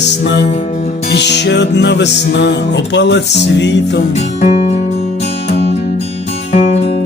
весна, і ще одна весна опала цвітом.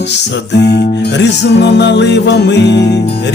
Сади різно наливами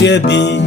рябі,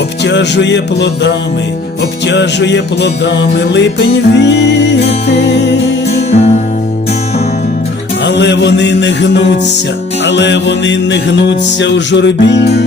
обтяжує плодами, обтяжує плодами липень віти, але вони не гнуться, але вони не гнуться у журбі.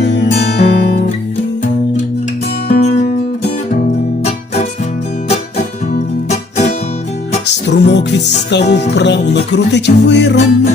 Струмок від ставу вправно крутить виром,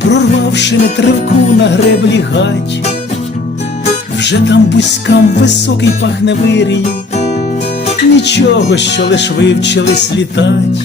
прорвавши нетривку на греблі гать, вже там бузькам високий пахне вирій, нічого, що лиш вивчились літать,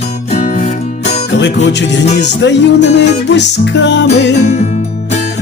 клекочуть гнізда юними бузьками,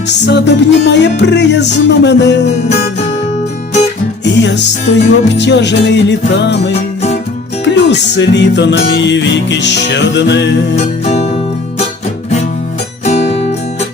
сад обнімає приязно мене, і я стою обтяжений літами плюс літо на мій вік ще одне.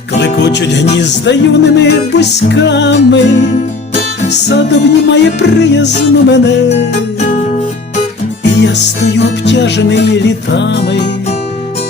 Клекочуть гнізда юними бузьками, сад обнімає приязно мене, і я стою обтяжений літами,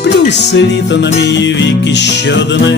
плюс літо на мій вік ще одне.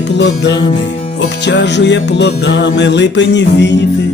Плодами, обтяжує плодами липень віти.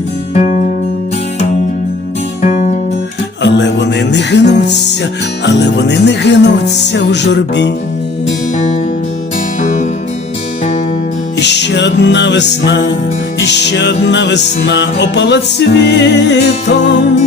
Але вони не гнуться, але вони не гнуться у журбі. І ще одна весна, і ще одна весна опала цвітом.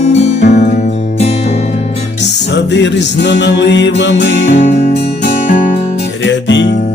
Сади різноналивами рябі.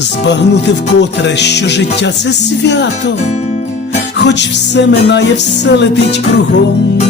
Збагнути вкотре, що життя це свято, хоч все минає, все летить кругом,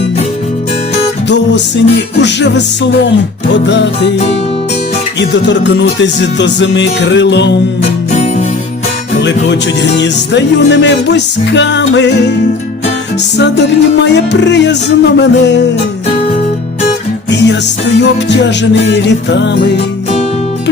до осені уже веслом подати і доторкнутись до зими крилом, клекочуть гнізда юними бузьками, сад обнімає приязно мене, і я стою обтяжений літами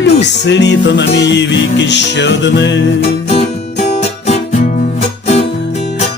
плюс літо на мій вік ще одне.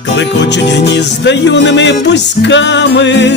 Клекочуть гнізда юними бузьками,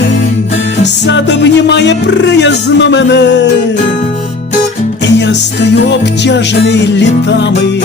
сад обнімає приязно мене, і я стою обтяжений літами,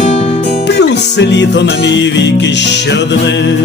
плюс літо на мій вік ще одне,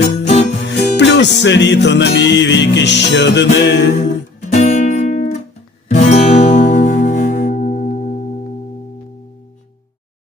плюс літо на мій вік ще одне.